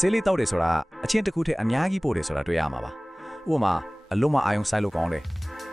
ဆေးလေးတောက်တယ်ဆိုတာအချင်းတစ်ခုတည်းအများကြီးပို့တယ်ဆိုတာတွေ့ရမှာပါဥပမာအလုံးမအာယုံဆိုင်လို့ကောင်းတယ်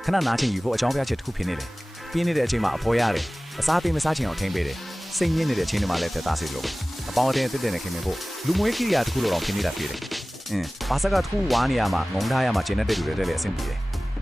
ခဏနားချင်းယူဖို့အကြောင်းပြချက်တစ်ခုဖြစ်နေတယ်ပြင်းနေတဲ့အချိန်မှာအဖော်ရတယ်အစားသေးမစားချင်အောင်ထိမ့်ပေးတယ်စိတ်ညစ်နေတဲ့အချိန်တွေမှာလည်းသက်သာစေလို့ပဲအပေါင်းအသင်းအသစ်တဲ့နဲ့ခင်မင်ဖို့လူမွေးကိရိယာတစ်ခုလိုတော့ဖြစ်နေတာတွေ့တယ်အင်းဘာစကတစ်ခုဝါနေရမှာငုံထားရမှာကျင်းတဲ့တူတွေတက်လည်းအဆင်ပြေတယ်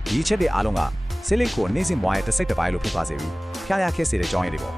ဒီအချက်တွေအားလုံးကဆေးလေးကိုနေ့စဉ်ဘွားရဲ့တစ်စိတ်တစ်ပိုင်းလို့ဖြစ်သွားစေပြီးဖျားရခက်စေတဲ့ကြောင်းရည်တွေပေါ့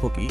ဟုတ်ကဲ့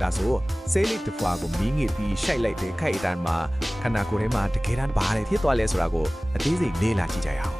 ဒါဆိုဆေးလိပ်တစ်ဖွာကိုမီးငစ်ပြီးရှိုက်လိုက်တဲ့ခိုက်အတန်းမှာ ခန္ဓာကိုယ်ထဲမှာတကယ်တမ်းဘာတွေဖြစ်သွားလဲဆိုတာကိုအသေးစိတ်လေ့လာကြည့်ကြရအောင်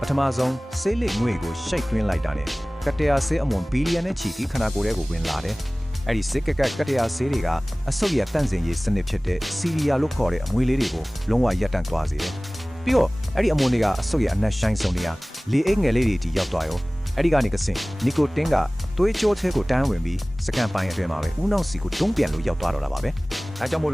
ပထမဆုံးဆေးလိပ်ငွေကိုရှိတ်တွင်းလိုက်တာနဲ့ကတရာဆေးအမွန်ဘီလီယံနဲ့ချီပြီးခန္ဓာကိုယ်ထဲကိုဝင်လာတယ်။အဲ့ဒီစစ်ကက်ကက်ကတရာဆေးတွေကအဆုတ်ရတန့်စင်ရေးစနစ်ဖြစ်တဲ့စီရီယာလို့ခေါ်တဲ့အမွေလေးတွေကိုလုံးဝရပ်တန့်သွားစေတယ်။ပြီးတော့အဲ့ဒီအမွန်တွေကအဆုတ်ရအနက်ရှိုင်းဆုံးတွေကလေအိတ်ငယ်လေးတွေတီရောက်သွားရောအဲ့ဒီကနေကစင်နီကိုတင်းကသွေးကြောထဲကိုတန်းဝင်ပြီးစကန်ပိုင်းအတွင်းမှာပဲဦးနှောက်စီကိုတွန်းပြန်လို့ရောက်သွားတော့တာပါပဲ ဒါကြောင့်မို့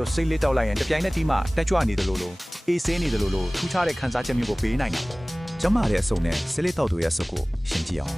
လို့စိတ်လေးတောက်လိုက်ရင်တပြိုင်နက်တည်းမှတက်ကြွနေတယ်လို့လို့အေးဆေးနေတယ်လို့လို့ထူးခြားတဲ့ခံစားချက်မျိုးကိုပေးနိုင်တာပေါ့ကျမတဲ့အစုံနဲ့ဆေးလေးတောက်သူရဲ့အစုပ်ကိုရှင်းကြည့်အောင်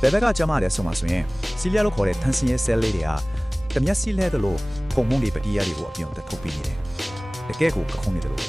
ဘယ်ဘက်ကကျမတဲ့အစုံမှာဆိုရင်စီလီယာလို့ခေါ်တဲ့ထန်စင်ရဲ့ဆဲလေးတွေကတမျက်စီလဲတယ်လို့ပုံမုံတွေပတိရတွေကိုအပြုံတက်ထုတ်ပေးနေတယ်တကယ်ကိုကခုံးနေတယ်လို့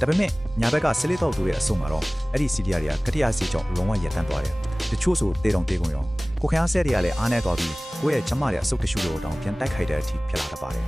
ဒါပေမဲ့ညာဘက်ကဆေးလေးတောက်သူရဲ့အစုံမှာတော့အဲ့ဒီစီလီယာတွေကကတိယစီကြောင့်လုံးဝရပ်တန့်သွားတယ်တချို့ဆိုတေတုံတေကုန်ရောကိုခန်းဆဲတွေကလည်းအားနေသွားပြီးကိုယ့်ရဲ့ကျမရဲ့အစုပ်တ िश ူတို့တောင်ပြန်တိုက်ခိုက်တဲ့အထိဖြစ်လာတတ်ပါတယ်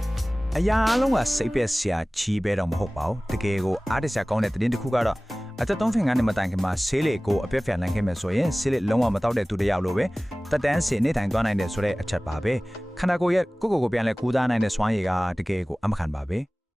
အရာအလုံးကစိတ်ပဲဆရာချီးပဲတော့မဟုတ်ပါဘူးတကယ်ကိုအားတစရာကောင်းတဲ့သတင်းတစ်ခုကတော့အသက်သုံးဖင်ကနေမတိုင်ခင်မှာဆေးလေကိုအပြက်ဖျန်နိုင်ခဲ့မယ်ဆိုရင်ဆေးလေလုံးဝမတောက်တဲ့သူတစ်ယောက်လိုပဲတက်တန်းစင်နေတိုင်သွားနိုင်တယ်ဆိုတဲ့အချက်ပါပဲခန္ဓာကိုယ်ရဲ့ကိုယ့်ကိုယ်ကိုပြန်လဲကူးသားနိုင်တဲ့စွမ်းရည်ကတကယ်ကိုအမခံပါပဲ